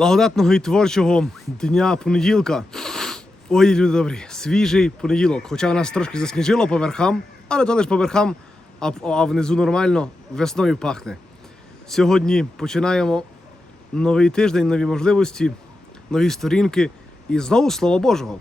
Благодатного і творчого дня понеділка. Ой, люди добрі, свіжий понеділок. Хоча нас трошки засніжило по верхам, але то лише по верхам, а, а внизу нормально весною пахне. Сьогодні починаємо новий тиждень, нові можливості, нові сторінки і знову Слово Божого.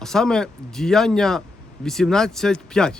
А саме діяння 18.5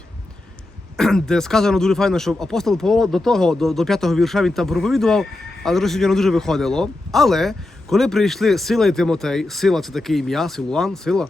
де сказано дуже файно, що апостол Павло до того, до, до п'ятого вірша він там проповідував, але сьогодні не дуже виходило. Але коли прийшли Сила і Тимотей, сила це таке ім'я, Силуан, сила.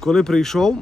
Коли прийшов,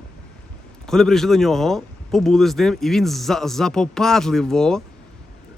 коли прийшли до нього, побули з ним, і він за, запопадливо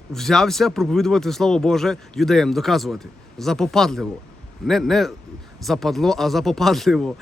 взявся проповідувати Слово Боже юдеям, доказувати. Запопадливо. Не, не западло, а запопадливо.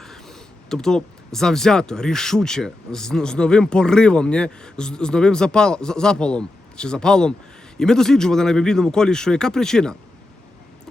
Тобто завзято, рішуче, з, з новим поривом, ні? З, з новим запал, запалом чи запалом. І ми досліджували на біблійному колі, що яка причина.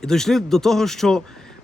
І дійшли до того, що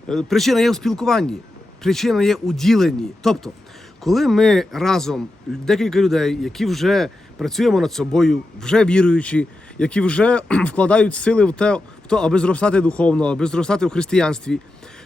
е, причина є у спілкуванні, причина є у діленні. Тобто, коли ми разом, декілька людей, які вже працюємо над собою, вже віруючі, які вже вкладають сили в те, в те, аби зростати духовно, аби зростати в християнстві,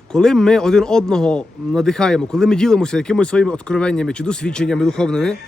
коли ми один одного надихаємо, коли ми ділимося якимись своїми откровеннями чи досвідченнями духовними,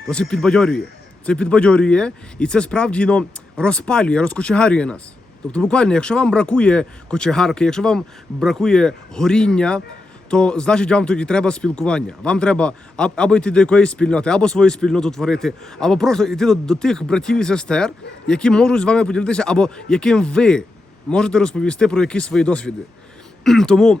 то це підбадьорює. Це підбадьорює, і це справді ну, розпалює, розкочегарює нас. Тобто, буквально, якщо вам бракує кочегарки, якщо вам бракує горіння, то значить вам тоді треба спілкування. Вам треба або йти до якоїсь спільноти, або свою спільноту творити, або просто йти до, до тих братів і сестер, які можуть з вами поділитися, або яким ви можете розповісти про якісь свої досвіди. Тому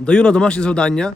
даю на домашнє завдання.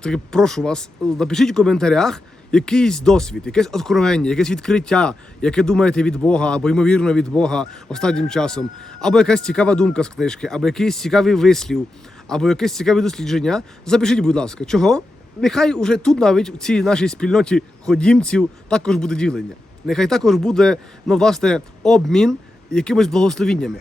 Так прошу вас, напишіть у коментарях якийсь досвід, якесь откровення, якесь відкриття, яке думаєте від Бога, або ймовірно від Бога останнім часом, або якась цікава думка з книжки, або якийсь цікавий вислів, або якесь цікаве дослідження. Запишіть, будь ласка, чого? Нехай уже тут навіть у цій нашій спільноті ходімців також буде ділення. Нехай також буде, ну, власне, обмін якимось благословіннями,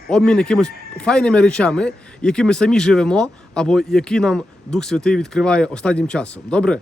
обмін якимось файними речами, якими самі живемо, або які нам Дух Святий відкриває останнім часом. Добре?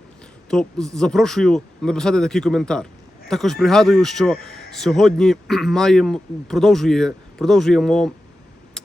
То запрошую написати такий коментар. Також пригадую, що сьогодні маємо продовжує, продовжуємо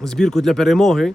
збірку для перемоги,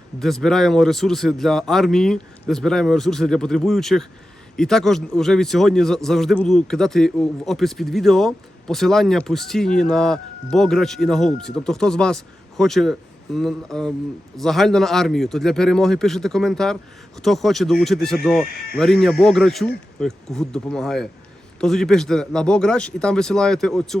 де збираємо ресурси для армії, де збираємо ресурси для потребуючих. І також вже від сьогодні завжди буду кидати в опис під відео посилання постійні на Бограч і на Голубці. Тобто, хто з вас хоче ем, загально на армію, то для перемоги пишете коментар. Хто хоче долучитися до варіння Бограчу, ой, кугут допомагає, то тоді пишете на Бограч і там висилаєте оцю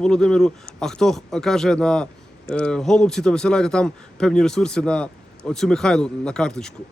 Володимиру. А хто каже на е, Голубці, то висилаєте там певні ресурси на оцю Михайлу на карточку.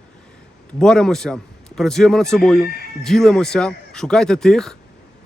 Боремося, працюємо над собою, ділимося, шукайте тих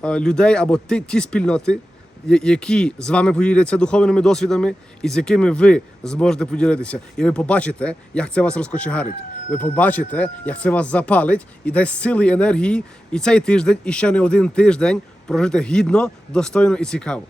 е, людей або ті, ті спільноти, які з вами поділяться духовними досвідами, і з якими ви зможете поділитися. І ви побачите, як це вас розкочегарить. Ви побачите, як це вас запалить і дасть сили і енергії. І цей тиждень, і ще не один тиждень прожити гідно, достойно і цікаво.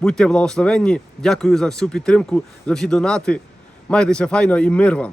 Будьте благословенні, дякую за всю підтримку, за всі донати. Майтеся файно і мир вам.